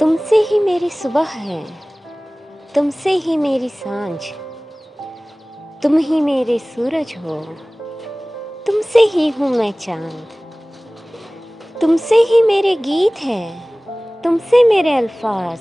तुमसे ही मेरी सुबह है। तुमसे ही मेरी साँझ। तुम ही मेरे सूरज हो। तुमसे ही हूँ मैं चाँद। तुमसे ही मेरे गीत है। तुमसे मेरे अल्फाज।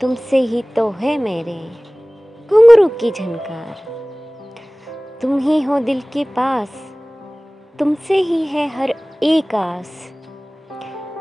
तुमसे ही तो है मेरे घुंघरू की झनकार। तुम ही हो दिल के पास। तुमसे ही है हर एक आस।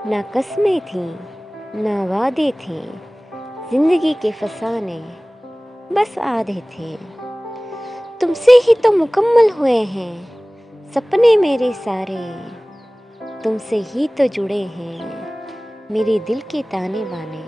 ना कस्में थी। ना वादे थे। ज़िंदगी के फसाने बस आधे थे। तुमसे ही तो मुकम्मल हुए हैं सपने मेरे सारे। तुमसे ही तो जुड़े हैं मेरे दिल के ताने बाने।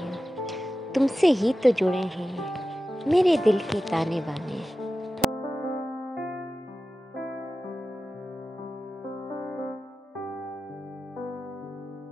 तुमसे ही तो जुड़े हैं मेरे दिल के ताने बाने।